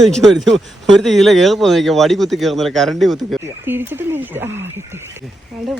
എനിക്ക് ഒരു ഒരു തീയിലെ കയറി പോകുന്ന വടി കുത്തി കേറുന്നില്ല കരണ്ടി കുത്തി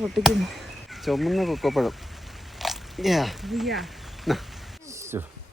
പൊട്ടിക്കുന്നു. ചുമന്ന കൊക്കപ്പഴം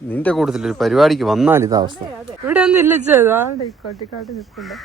നിന്റെ കൂട്ടത്തിൽ ഒരു പരിപാടിക്ക് വന്നാൽ ഇതാ അവസ്ഥ. ഇവിടെ ഒന്നും ഇല്ല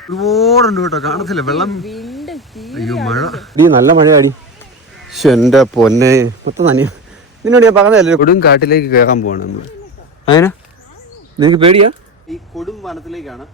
ഒരുപാടുണ്ട് കേട്ടോ കാണത്തില്ല വെള്ളം. അയ്യോ മഴ. അടി നല്ല മഴയാടി. എന്റെ പൊന്നെ. മൊത്തം നനിയ. നിന്നോട് ഞാൻ പറഞ്ഞതല്ലേ കൊടും കാട്ടിലേക്ക് കേറാൻ പോവാണ് നമ്മൾ അങ്ങനെ നിനക്ക് പേടിയാ? ഈ കൊടും വനത്തിലേക്കാണ്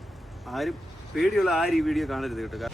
ആരും പേടിയുള്ള ആരും ഈ വീഡിയോ കാണരുത് കേട്ടോ.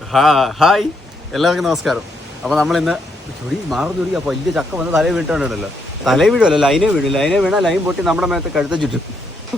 ഹായ്. എല്ലാവർക്കും നമസ്കാരം. അപ്പൊ നമ്മൾ ഇന്ന് ചുടി മാറുന്ന ചൊടി. അപ്പൊ വലിയ ചക്ക വന്ന് തലേ വീട്ടുണ്ടല്ലോ തലേ വീടുമല്ല ലൈനെ വീടും ലൈനെ വീണാ ലൈൻ പൊട്ടി നമ്മുടെ മേത്ത് കഴുത്ത ചുറ്റും.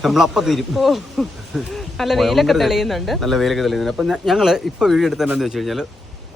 നമ്മളപ്പ തീരും. നല്ല വെയിലൊക്കെ തെളിയുന്നുണ്ട്. നല്ല വെയിലൊക്കെ തെളിയുന്നുണ്ട്. അപ്പം ഞങ്ങൾ ഇപ്പോൾ വീഡിയോ എടുത്തതെന്നു വെച്ച് കഴിഞ്ഞാൽ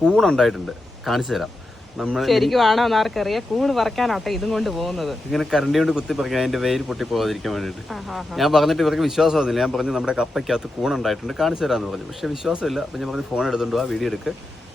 കൂണുണ്ടായിട്ടുണ്ട് കാണിച്ചു തരാം. നമ്മൾ ശരിക്കും ആണോ ആർക്കറിയാം. കൂണ് പറിക്കാനാട്ടെ ഇതും കൊണ്ട് പോകുന്നത്. ഇങ്ങനെ കരണ്ടി കൊണ്ട് കുത്തി പറിക്കാൻ അതിന്റെ വെയിൽ പൊട്ടി പോകാതിരിക്കാൻ ആ. ഞാൻ പറഞ്ഞിട്ട് ഇവർക്ക് വിശ്വാസം വന്നില്ല ഞാൻ പറഞ്ഞു നമ്മുടെ കപ്പയ്ക്കകത്ത് കൂണുണ്ടായിട്ടുണ്ട് കാണിച്ചു തരാന്ന് പറഞ്ഞു. പക്ഷേ വിശ്വാസമില്ല. അപ്പൊ ഞാൻ പറഞ്ഞു ഫോൺ എടുത്തുകൊണ്ട് ആ വീഡിയോ എടുക്ക്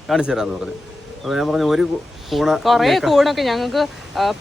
കാണിച്ചു തരാന്ന് പറഞ്ഞു. അപ്പൊ ഞാൻ പറഞ്ഞു ഒരു കൂണ കൊറേ കൂണൊക്കെ ഞങ്ങൾക്ക്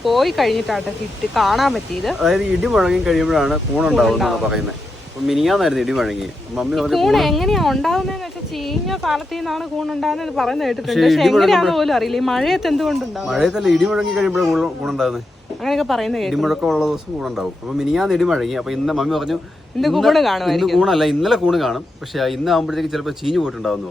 പോയി കഴിഞ്ഞിട്ടാട്ടെ കിട്ടി കാണാൻ പറ്റിയത്. അതായത് ഇടി മുഴങ്ങി കഴിയുമ്പോഴാണ് കൂണുണ്ടാവുന്ന പറയുന്നത്. അപ്പം മിനിയാന്നായിരുന്നു ഇടി മുഴങ്ങി മമ്മി പറഞ്ഞു കൂണ് എങ്ങനെയാ ഉണ്ടാവുന്നതെന്ന് വെച്ചാൽ ചീഞ്ഞ കാലത്തിൽ നിന്നാണ് കൂണുണ്ടാകുന്നത് പറയുന്നത് കേട്ടിട്ടുണ്ട്. പക്ഷെ എങ്ങനെയാണെന്ന് പോലും അറിയില്ല. ഈ മഴയത്ത് എന്തുകൊണ്ടുണ്ടാവും മഴയത്തല്ല ഇടി മുഴങ്ങി കഴിയുമ്പോഴാണ് കൂണുണ്ടാകുന്നത് അങ്ങനെയൊക്കെ പറയുന്നത് ഇടിമുഴക്കം ഉള്ള ദിവസം കൂണുണ്ടാവും. അപ്പൊ മിനിയാന്ന് ഇടി മഴങ്ങി അപ്പൊ ഇന്ന് മമ്മി പറഞ്ഞു ഇന്ന് കൂണ് കാണുമായിരിക്കും. ഇന്ന് കൂണല്ല ഇന്നലെ കൂണ് കാണും. പക്ഷെ ഇന്ന് ആകുമ്പോഴത്തേക്ക് ചിലപ്പോൾ ചീഞ്ഞു പോയിട്ടുണ്ടാവും എന്ന്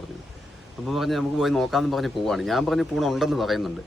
പറഞ്ഞു. അപ്പൊ പറഞ്ഞു നമുക്ക് പോയി നോക്കാന്ന് പറഞ്ഞ് പോവാണ്. ഞാൻ പറഞ്ഞു കൂണ് ഉണ്ടെന്ന് പറയുന്നുണ്ട്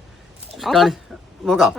കാണി- നോക്കാം.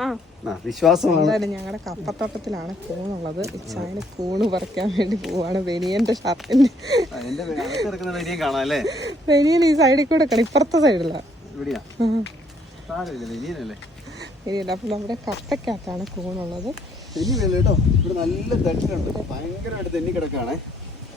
വിശ്വാസമാണ്. ഞങ്ങളുടെ കപ്പത്തോട്ടത്തിലാണ് കൂണുള്ളത് ഇച്ചായന് കൂണ് പറിക്കാൻ വേണ്ടി പോവാണ് ബനിയന്റെ ഷർട്ടിന്റെ ബനിയൻ ഈ സൈഡിൽ കൂടെ ഇപ്പുറത്തെ സൈഡിലാണ് ഇനിയില്ല അപ്പൊ നമ്മുടെ കപ്പയ്ക്കകത്താണ് കൂണുള്ളത് നല്ല ഭയങ്കരമായിട്ട്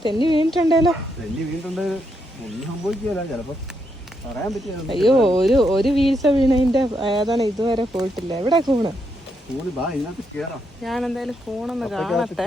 തെന്നി വീണിട്ടുണ്ടല്ലോ തെന്നി വീണിട്ടുണ്ട് ഒന്നും സംഭവിക്കുകയല്ല. ചിലപ്പോ അയ്യോ ഒരു ഒരു വീഴ്ച വീണതിന്റെ ഏതാണ് ഇതുവരെ പോയിട്ടില്ല. എവിടെ കൂണ്? ഞാൻ എന്തായാലും കൂണൊന്ന് കാണട്ടെ.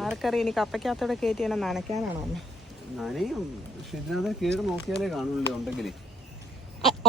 ആർക്കറിയാം ഇനി കപ്പയ്ക്കകത്തോടെ കയറ്റി എന്നെ നനയ്ക്കാനാണോ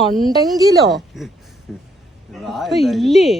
ഉണ്ടെങ്കിലേ. ഇല്ലേ?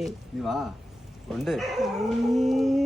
ഉണ്ട്.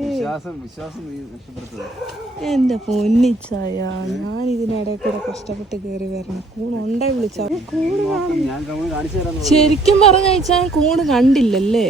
വിശ്വാസം വിശ്വാസം നീ നഷ്ടപ്പെടുത്തത് എന്റെ പൊന്നിച്ചായ ഞാൻ ഇതിനിടെ കൂടെ കഷ്ടപ്പെട്ട് കയറി വരണം. കൂണുണ്ടേ വിളിച്ച. കൂട് ഞാൻ കാണിച്ചു ശരിക്കും പറഞ്ഞാൽ കൂണ് കണ്ടില്ലല്ലേ?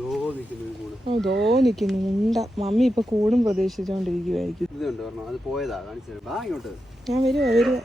ദോ നിൽക്കുന്ന ഓ ദോ നിക്കുന്നു ഉണ്ട മമ്മി ഇപ്പൊ കൂടും പ്രതീക്ഷിച്ചോണ്ടിരിക്കുവായിരിക്കും. ഇതുണ്ട് പറഞ്ഞു അത് പോയതാ കാണിച്ചു തരാം. വാ ഇങ്ങോട്ട്. ഞാൻ വരുവാ വരുവാ.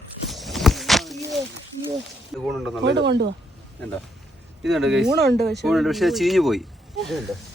ഇത് ഇങ്ങോട്ട് കൊണ്ടുപോവാ എന്താ ഇതുണ്ട്. പക്ഷെ ചീഞ്ഞു പോയി. ഇതുണ്ട്. നിൽക്കുന്നു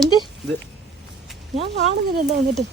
എന്ത്? ഇത് ഞാൻ കാണുന്നില്ലല്ലോ എന്നിട്ട്.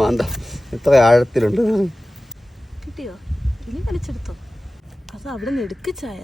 മാന്ത. എത്ര ആഴത്തിലുണ്ട് കിട്ടിയോ? ഇനി വലിച്ചെടുത്തോ. അത് അവിടെ നിന്ന് എടുക്കിച്ചായ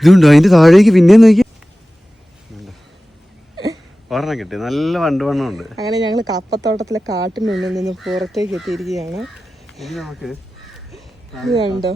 ഇതുണ്ടോ? അതിന്റെ താഴേക്ക് പിന്നെ നോക്കി ഒരെണ്ണം കിട്ടി. നല്ല വണ്ട് വണ്ണമുണ്ട്. അങ്ങനെ ഞങ്ങൾ കപ്പത്തോട്ടത്തിലെ കാട്ടിനുള്ളിൽ നിന്ന് പുറത്തേക്ക് എത്തിയിരിക്കുകയാണ്. നമുക്ക് ഇത് കണ്ടോ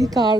ഈ കാൾ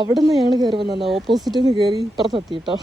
അവിടെ നിന്ന് ഞങ്ങൾ കയറി വന്നാ ഓപ്പോസിറ്റ് നിന്ന് കയറി ഇപ്പുറത്തെത്തി കേട്ടോ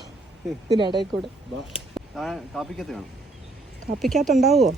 ഇതിനിടയിൽ കൂടെ കാപ്പിക്കാത്തുണ്ടാവോ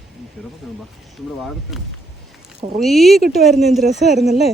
കൊറേ കിട്ടുമായിരുന്നു എന്ത് രസമായിരുന്നല്ലേ?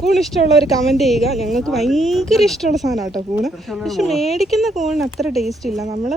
കൂൺ ഇഷ്ടമുള്ളവർ കമന്റ് ചെയ്യുക. ഞങ്ങൾക്ക് ഭയങ്കര ഇഷ്ടമുള്ള സാധനം കേട്ടോ കൂണ്. പക്ഷെ മേടിക്കുന്ന കൂണിന് അത്ര ടേസ്റ്റ് ഇല്ല. നമ്മൾ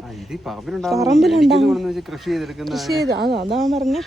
പറമ്പിലുണ്ടാവും. കൃഷി ചെയ്ത്. അത് അതാ പറഞ്ഞ.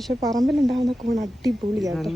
പക്ഷെ പറമ്പിലുണ്ടാവുന്ന കൂൺ അടിപൊളിയാണ്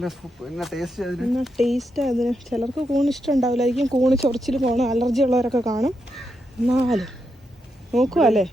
ടേസ്റ്റ് അതിന്. ചിലർക്ക് കൂൺ ഇഷ്ടം ഉണ്ടാവില്ലായിരിക്കും കൂണ് ചൊറിച്ചിൽ പോകണം അലർജി ഉള്ളവരൊക്കെ കാണും. നാല് നോക്കുവല്ലേ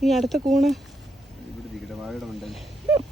ഇനി അടുത്ത കൂണ്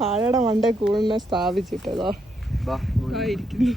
വാഴയുടെ മണ്ടേ. കൂണിനെ സ്ഥാപിച്ചിട്ടതോ. അപ്പൊ ആയിരിക്കുന്നു.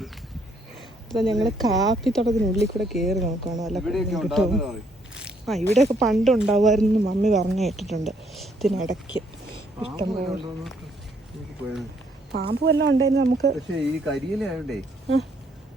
ഞങ്ങൾ കാപ്പിത്തോട്ടത്തിനുള്ളിൽ കൂടെ കയറി നോക്കുകയാണ്. അല്ല കിട്ടും ആ ഇവിടെയൊക്കെ പണ്ട് ഉണ്ടാവുമായിരുന്നു മമ്മി പറഞ്ഞു കേട്ടിട്ടുണ്ട്. ഇതിനിടയ്ക്ക്. ഇഷ്ടം പോലെ. പാമ്പ് വല്ലതും ഉണ്ടായിരുന്നു നമുക്ക് പക്ഷേ ഈ കരിയില ആയോണ്ടേ ആ,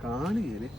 കാണുകയല്ലേ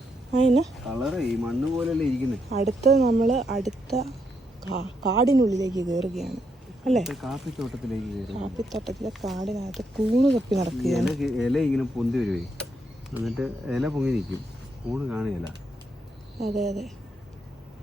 കളറ് ഈ മണ്ണ് പോലല്ലേ ഇരിക്കുന്നത് അടുത്ത നമ്മൾ അടുത്ത കാടിനുള്ളിലേക്ക് കയറുകയാണ് അല്ലേ? കാപ്പിത്തോട്ടത്തിലേക്ക് കാപ്പിത്തോട്ടത്തിലെ കാടിനകത്ത് കൂണ് തപ്പി നടക്കുകയാണ്. ഇല ഇങ്ങനെ പൊന്തി വരുവേ. എന്നിട്ട് ഇല പൊങ്ങി നിൽക്കും. കൂണ് കാണുകയില്ല അതെ അതെ.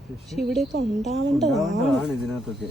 പക്ഷെ ഇവിടെയൊക്കെ ഉണ്ടാവേണ്ടതാണ് ഇതിനകത്തൊക്കെ.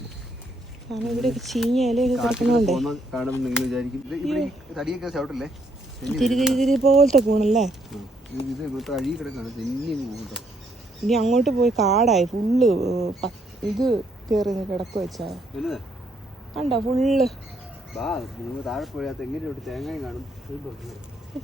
കാരണം ഇവിടെയൊക്കെ ചീഞ്ഞ ഇലയൊക്കെ കിടക്കണോണ്ടേ കാണുമ്പോൾ നിങ്ങൾ വിചാരിക്കും. ഇത് ഇവിടെ ഈ തടിയൊക്കെ ചവിട്ടല്ലേ? പോലത്തെ കൂണല്ലേ. ഇത് ഇത് കിടക്കാണ്. തെന്നി കേട്ടോ. ഇനി അങ്ങോട്ട് പോയി കാടായി. ഫുള്ള് ഇത് കയറി കിടക്ക വെച്ചാ. കണ്ടോ ഫുള്ള്?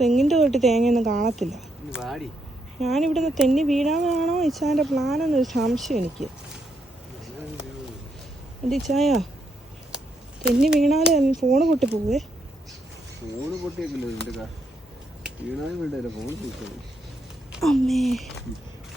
തെങ്ങിന്റെ തൊട്ട് തേങ്ങയൊന്നും കാണത്തില്ല. ഞാനിവിടുന്ന് തെന്നി വീഴാമെന്നാണോ ഇച്ചാന്റെ പ്ലാൻ പ്ലാനെന്നൊരു സംശയം എനിക്ക്. എന്റെ ഇച്ചായ? തെന്നി വീണാലേ ഫോണ് പൊട്ടി പോവേ. ഫോണ് പൊട്ടിയേക്കില്ല വീണാലും വേണ്ടല്ലോ ഫോൺ അമ്മേ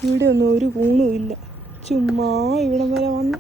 ഇവിടെ ഒന്നും ഒരു കൂണും ഇല്ല. ചുമ്മാ ഇവിടെ വരെ വന്നു.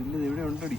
ഇല്ല ഇത് ഇവിടെ ഉണ്ടടി.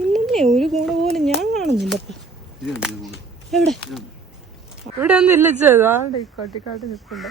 ഇല്ലെന്നേ ഒരു കൂണ് പോലും ഞാൻ കാണുന്നില്ല എവിടെ? ഇവിടെ ഒന്നും ഇല്ല ചേതാണ്ട് ഈ കാട്ടിക്കാട്ട് നിൽക്കണ്ട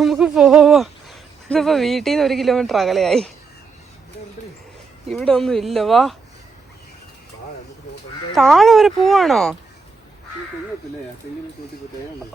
നമുക്ക് പോവാ. ഇതിപ്പോ വീട്ടിൽ നിന്ന് ഒരു കിലോമീറ്റർ അകലെയായി. ഇവിടെ ഒന്നും ഇല്ല വാ. താഴെ വരെ പോവാണോ?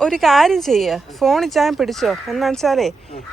ഒരു കാര്യം ചെയ്യ. ഫോണിൽ ചായ പിടിച്ചോ. എന്നാ വെച്ചാലേ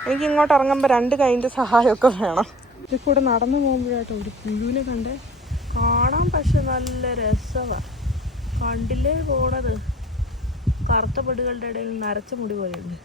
എനിക്ക് ഇങ്ങോട്ട് ഇറങ്ങുമ്പോ രണ്ട് കൈന്റെ സഹായമൊക്കെ വേണം. ഇതിൽ കൂടെ നടന്നു പോകുമ്പോഴായിട്ട് ഒരു പുഴുവിനെ കണ്ടേ. കാണാൻ പക്ഷെ നല്ല രസമാ കണ്ടില്ലേ പോണത്? കറുത്ത പടുകളുടെ ഇടയിൽ നരച്ച മുടി പോലെയുണ്ട്.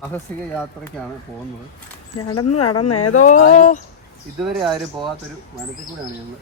സാഹസിക യാത്രയ്ക്കാണ് പോകുന്നത്. നടന്ന് നടന്ന്. ഏതോ ഇതുവരെ ആരും പോകാത്തൊരു വനത്തിൽ കൂടെയാണ് ഞങ്ങൾ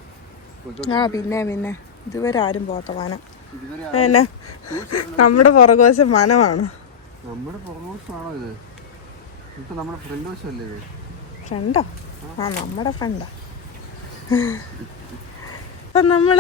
ആ പിന്നെ പിന്നെ. ഇതുവരെ ആരും പോത്ത വനം പിന്നെ നമ്മുടെ പുറകോശം വനമാണ് നമ്മുടെ ഇത്? ഇപ്പൊ നമ്മുടെ ഫ്രണ്ട് വശമല്ലേ ഇത്? ഫ്രണ്ടോ? ആ. നമ്മുടെ ഫ്രണ്ടാ. അപ്പൊ നമ്മൾ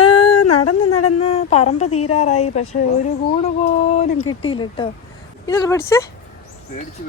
നടന്ന് നടന്ന് പറമ്പ് തീരാറായി പക്ഷെ ഒരു കൂണ് പോലും കിട്ടിയില്ല കേട്ടോ. ഇതൊക്കെ പഠിച്ചേ? മേടിച്ച്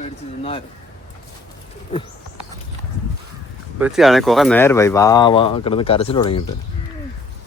വെച്ചാണ് കുറെ നേരമായി. വാ വാ കിടന്ന് കരച്ചിൽ തുടങ്ങിയിട്ട്.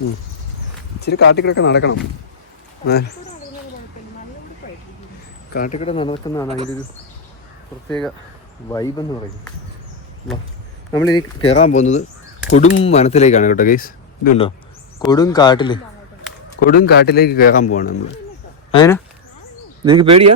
ഇച്ചിരി കാട്ടിക്കൂടെ നടക്കണം. കാട്ടിക്കൂടെ നടക്കുന്നതാണ് അതിന്റെ ഒരു പ്രത്യേക വൈബ് എന്ന് പറയുന്നത്. നമ്മളിനി കയറാൻ പോകുന്നത് കൊടും വനത്തിലേക്കാണ് കേട്ടോ ഗൈസ് ഇതുണ്ടോ? കൊടും കാട്ടിൽ കൊടും കാട്ടിലേക്ക് കയറാൻ പോവാണ് നമ്മൾ അങ്ങനെ നിനക്ക് പേടിയാ?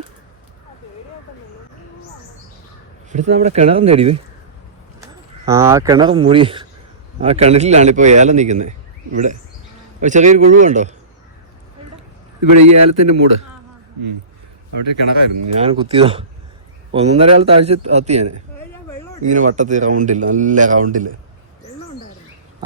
ഇവിടുത്തെ നമ്മുടെ കിണറിന്റെ അടിവ്. ആ കിണർ മുടി ആ കിണറ്റിലാണ് ഇപ്പോൾ ഏലം നിൽക്കുന്നത്. ഇവിടെ ചെറിയൊരു കുഴുവുണ്ടോ ഇവിടെ ഈ ഏലത്തിന്റെ മൂട്. അവിടെ കിണറായിരുന്നു. ഞാൻ കുത്തിയതാ. ഒന്നൊന്നര ആൾ താഴ്ച താത്തി ഞാൻ ഇങ്ങനെ വട്ടത്തിൽ റൗണ്ടിൽ നല്ല റൗണ്ടിൽ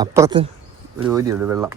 അപ്പുറത്ത് ഒരു ഓലിയുണ്ട് വെള്ളം.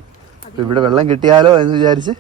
അപ്പൊ ഇവിടെ വെള്ളം കിട്ടിയാലോ എന്ന് വിചാരിച്ച്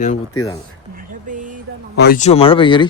ഞാൻ കുത്തിയതാണ്. അയച്ചോ മഴ പെയ്യറി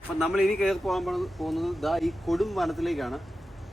അപ്പൊ നമ്മൾ ഇനി കയറി പോകാൻ പോകുന്നത് ദാ ഈ കൊടും വനത്തിലേക്കാണ്.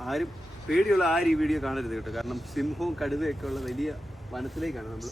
ആരും പേടിയുള്ള ആര് ഈ വീഡിയോ കാണരുത് കേട്ടോ. കാരണം സിംഹവും കടുവയൊക്കെ ഉള്ള വലിയ വനത്തിലേക്കാണ് നമ്മൾ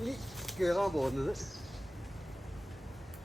ഇനി കയറാൻ പോകുന്നത്.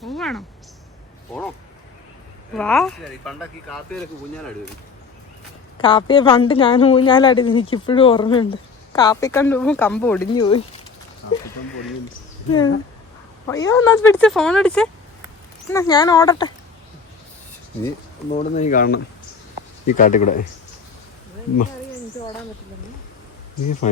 പോവാണോ? പോണോ? പണ്ടൊക്കെ ഈ കാപ്പിയിലൊക്കെ കുഞ്ഞാലടി വരും കാപ്പിയെ പണ്ട് ഞാൻ ഊഞ്ഞാലാടി. എനിക്ക് ഇപ്പോഴും ഓർമ്മയുണ്ട്. കാപ്പി കണ്ടു കമ്പ് ഒടിഞ്ഞു പോയി. അയ്യോ എന്നാ പിടിച്ച ഫോൺ അടിച്ചേ. എന്നാ ഞാൻ ഓടട്ടെ. ഓടുന്ന കാണണം. ഈ കാട്ടിക്കൂടെ.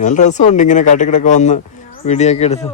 നല്ല രസമുണ്ട് ഇങ്ങനെ കാട്ടിക്കൂടെ ഒക്കെ വന്ന് വീഡിയോ എടുത്തു.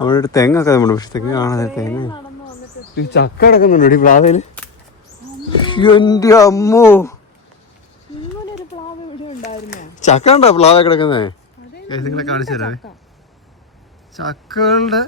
അവിടെ ഒരു തെങ്ങൊക്കെ നമ്മുടെ പക്ഷെ തെങ്ങ് കാണാതെ തെങ്ങ്. ഈ ചക്ക കിടക്കുന്നുണ്ട് ഈ പ്ലാവയിൽ എന്റെ അമ്മോ. ഇവിടെ ചക്ക ഉണ്ടോ പ്ലാവ കിടക്കുന്നേ നിങ്ങളെ കാണിച്ചു തരാവേ. ചക്കകളുടെ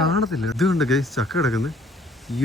കാണത്തില്ല. ഇതുകൊണ്ട് ചക്ക കിടക്കുന്നത്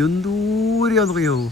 എന്തൂരിയാന്ന് അറിയാവോ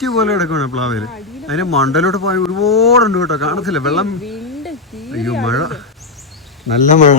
കുറ്റി പോലെ കിടക്കുവാണ് പ്ലാവേൽ. അതിന്റെ മണ്ടലോട്ട് പോയ ഒരുപാടുണ്ട് കേട്ടോ കാണത്തില്ല. വെള്ളം അയ്യോ മഴ. നല്ല മഴ.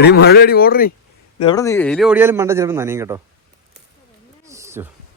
എടി മഴ എടി ഓടറി. എവിടെ നീ എലി ഓടിയാലും മണ്ട ചിലപ്പോൾ നനയും കേട്ടോ.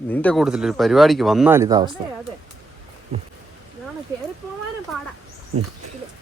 നിന്റെ കൂട്ടത്തിൽ ഒരു പരിപാടിക്ക് വന്നാൽ ഇതാ അവസ്ഥ.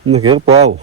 ഇന്ന് കയറി പോവോ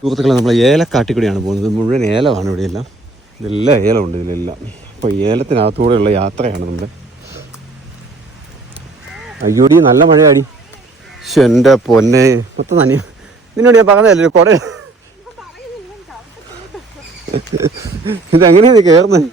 സുഹൃത്തുക്കളെ നമ്മൾ ഏലക്കാട്ടിക്കൂടെയാണ് പോകുന്നത്. മുഴുവൻ ഏലമാണ് ഇവിടെയെല്ലാം. ഇതെല്ലാം ഏലമുണ്ട് ഇതിലെല്ലാം. അപ്പോൾ ഏലത്തിനകത്തൂടെയുള്ള യാത്രയാണ് നമ്മുടെ അയ്യോടി നല്ല മഴയാടി. ശ്ശോ, എന്റെ പൊന്നെ. മൊത്തം നനി നിന്നോട് ഞാൻ പറഞ്ഞതല്ലേ കുട ഇതെങ്ങനെയാ നീ കയറുന്നത്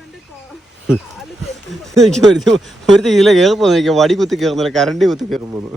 എനിക്ക് ഒരു ഒരു തീയില കയറി പോകുന്നു വടി കുത്തി കയറുന്നില്ല കരണ്ടി കുത്തി കയറി പോകുന്നു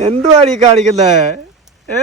എന്തുവാടി കാണിക്കുന്നേ? ഏ?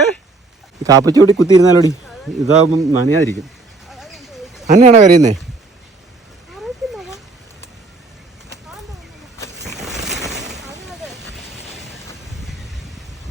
കാപ്പച്ചൂടി കുത്തിയിരുന്നാലോടി. ഇതാകുമ്പം നനയാതിരിക്കും. അന്നെയാണോ കരയുന്നേ?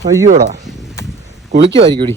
അയ്യോടാ. കുളിക്കുമായിരിക്കൂടി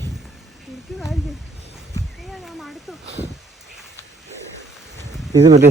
ഇത് മറ്റേ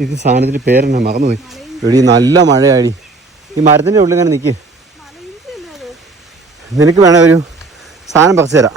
ഇത് സാധനത്തിന്റെ പേരെന്നെ മറന്നുപോയി. എടി നല്ല മഴയായി ഈ മരത്തിന്റെ ഉള്ളിൽ ഇങ്ങനെ നിൽക്ക് നിനക്ക് വേണേ ഒരു സാധനം പറിച്ചു തരാം.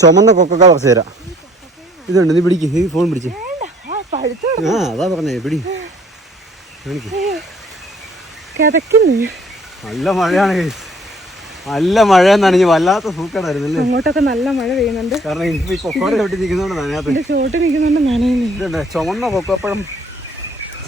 ചുമന്ന കൊക്കൊക്കെ പറിച്ചു തരാം. ഇതുണ്ട് നീ പിടിക്ക്. ഈ ഫോൺ പിടിച്ച്. ആ അതാ പറഞ്ഞേ പിടി. കാണിക്ക്. കിതക്കുന്നു നല്ല മഴയാണ്. നല്ല മഴ നനഞ്ഞു വല്ലാത്ത സൂക്കടായിരുന്നു അങ്ങോട്ടൊക്കെ നല്ല മഴ പെയ്യുന്നുണ്ട്. കാരണം ഇപ്പൊ ഈ കൊക്കോടെ ചോട്ടി നിൽക്കുന്നതുകൊണ്ട് നനയാത്ത ചോട്ട് നിൽക്കുന്നുണ്ട് നനയുന്നുണ്ട് ചുമന്ന കൊക്കപ്പഴം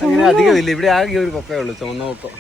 അങ്ങനെ അധികമില്ല ഇവിടെ ആകെ ഒരു കൊക്കേ ഉള്ളൂ ചുമന്ന കൊക്കോ.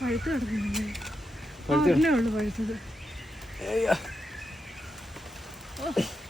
പഴുത്ത് പഴുത്തത്.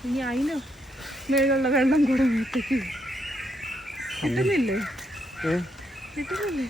ഇനി അതിന് മേലുള്ള വെള്ളം കൂടെ കിട്ടുന്നില്ലേ? കിട്ടുന്നില്ലേ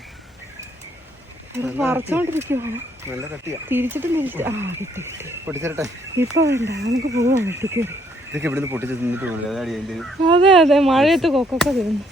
തിരിച്ചിട്ടും തിരിച്ചു ആ കിട്ടി ഇപ്പൊ വേണ്ട നമുക്ക് പോവാം അതെ അതെ മഴയത്ത് കൊക്കൊക്കെ തരുന്നു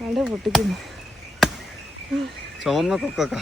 നല്ല പൊട്ടിക്കുന്നു. ചുമന്ന കൊക്കൊക്ക.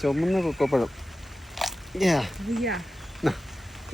ചുമന്ന കൊക്കപ്പഴം.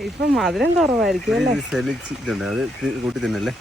ഇപ്പൊ മധുരം കുറവായിരിക്കും അല്ലേ? സെലിച്ചിട്ടുണ്ട് അത് കൂട്ടി തിന്നല്ലേ?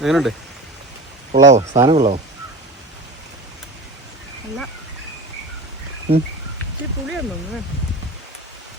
അങ്ങനുണ്ട് കൊള്ളാവോ? സാധനം കൊള്ളാവോ അല്ല ഉം. ഇച്ചിരി പുളിയൊന്നും തോന്നുന്നു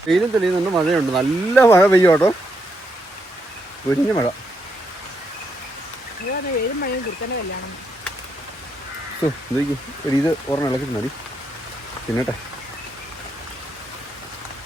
വെയിലും തെളിയുന്നുണ്ട് മഴയുണ്ട്. നല്ല മഴ പെയ്യും കേട്ടോ. ഒരിഞ്ഞ മഴ. ഒരിത് ഓർമ്മ ഒരു ഇത് ഇളക്കി മതി തിന്നട്ടെ.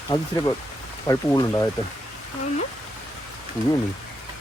അത് ഇച്ചിരി പഴുപ്പ് കൂടുതലുണ്ടാകട്ടെ.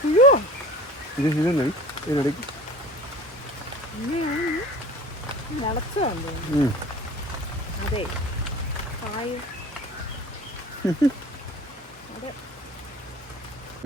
അയ്യോ. ഇത് ഇത് മതി ഇതിനിടയ്ക്ക് അതെ.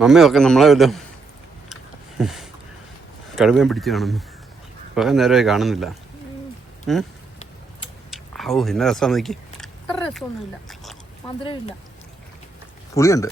മമ്മയൊക്കെ നമ്മളെ ഇത് കടുവയും പിടിച്ച് കാണുന്നു. കുറേ നേരമായി കാണുന്നില്ല? ഔ എന്നെ രസം നോക്കി രസമൊന്നുമില്ല. മധുരമില്ല. പുളിയുണ്ട്.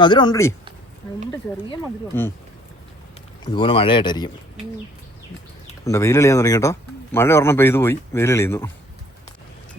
മധുരം ഉണ്ടടി ഉണ്ട് ചെറിയ മധുരം. ഇതുപോലെ മഴയായിട്ടായിരിക്കും. ഉണ്ട്? വെയിലെളിയാൻ തുടങ്ങി കേട്ടോ. മഴ ഒരെണ്ണം പെയ്തു പോയി. വെയിലെളിയുന്നു.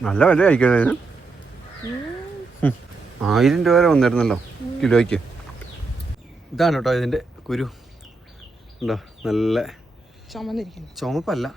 നല്ല വില ആയിക്കോട്ടെ ഇതിന്. ആയിരം രൂപ വരെ വന്നിരുന്നല്ലോ കിലോയ്ക്ക്. ഇതാണ് കേട്ടോ ഇതിന്റെ കുരു. ഉണ്ടോ? നല്ല ചുമന്നിരിക്കുന്നു. ചുമപ്പല്ല.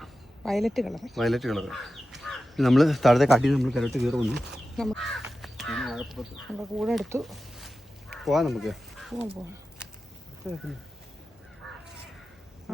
വയലറ്റ് കളർ വയലറ്റ് കളർ നമ്മൾ താഴത്തെ കാട്ടി നമ്മൾ കരട്ട് കയറി വന്നു. നമ്മുടെ കൂടെ എടുത്തു. പോവാം നമുക്ക്. പോവാം പോവാം.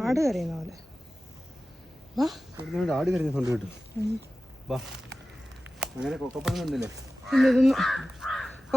ആട് കറിയുന്ന പോലെ. ആട് കരഞ്ഞ സൗണ്ട് കേട്ടു. വാ. അങ്ങനെ കൊക്കപ്പഴം കണ്ടില്ലേ? ഇന്ന് ഇതൊന്ന്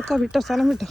ഒക്കെ വിട്ടോ സ്ഥലം വിട്ടോ.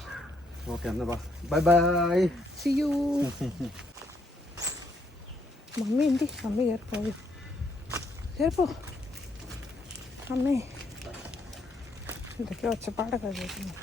ഓക്കെ എന്നാ വാ. Bye bye. See you mummy എന്തി? മമ്മി കയറിപ്പോ കയറിപ്പോ. അമ്മേ എന്തൊക്കെ ഒച്ചപ്പാടൊക്കെ കേൾക്കുന്നു.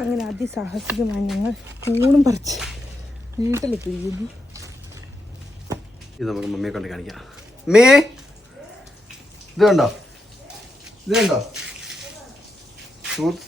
അങ്ങനെ അതിസാഹസികമായി ഞങ്ങൾ കൂണും പറിച്ച്. വീട്ടിലെത്തിയിരിക്കുന്നു ഇത് നമുക്ക് മമ്മിയെ കൊണ്ട് കാണിക്കാം. മേ ഇത് കണ്ടോ? ഇത് കണ്ടോ?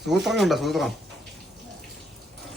സൂത്രം കണ്ടോ? സൂത്രം?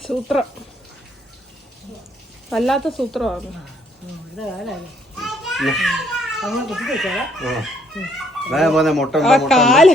സൂത്രം. വല്ലാത്ത സൂത്രമാണ്. കാൽ.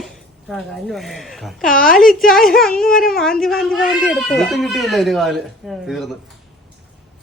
കാലിച്ചായ അങ്ങ് വരെ മാന്തി മാന്തി മാന്തി എടുത്തു കിട്ടിയില്ല ഒരു കാൽ? തീർന്ന്.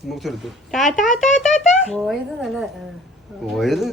മുറിച്ചെടുത്തു ടാറ്റാ ടാറ്റാ ടാ. പോയത്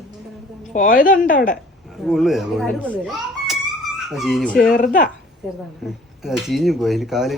പോയതുണ്ട് അവിടെ. ചെറുതാ. ചീഞ്ഞു പോയി. അതിന്റെ കാൽ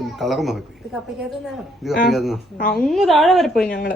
അങ്ങ് താഴെ വരെ പോയി ഞങ്ങൾ.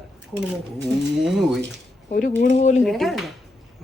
പോയി. ഒരു കൂണ് പോലും കിട്ടി.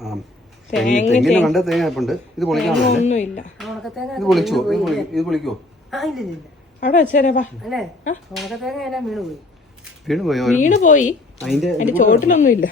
ആ തെങ്ങ് തെങ്ങിന് കണ്ട തേങ്ങാപ്പുണ്ട് ഇത് പൊളിക്കാനൊന്നുമില്ല ഇത് ഇത് അവിടെ വെച്ചേരെ വാ. വീണ് പോയോ. വീണ് പോയി അതിന്റെ ചോട്ടിലൊന്നും ഇല്ല.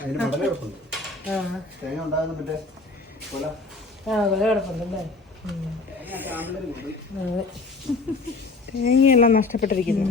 തേങ്ങയെല്ലാം നഷ്ടപ്പെട്ടിരിക്കുന്നു.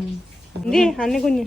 എന്തേ അന്നെ കുഞ്ഞ്.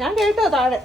ഞാൻ കേട്ടോ താഴെ.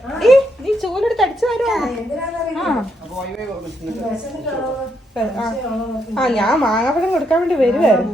നീ ചൂലെടുത്ത് അടിച്ചു തരുമോ? ആ ആ. ഞാൻ മാങ്ങാപ്പഴം കൊടുക്കാൻ വേണ്ടി വരുവായിരുന്നു.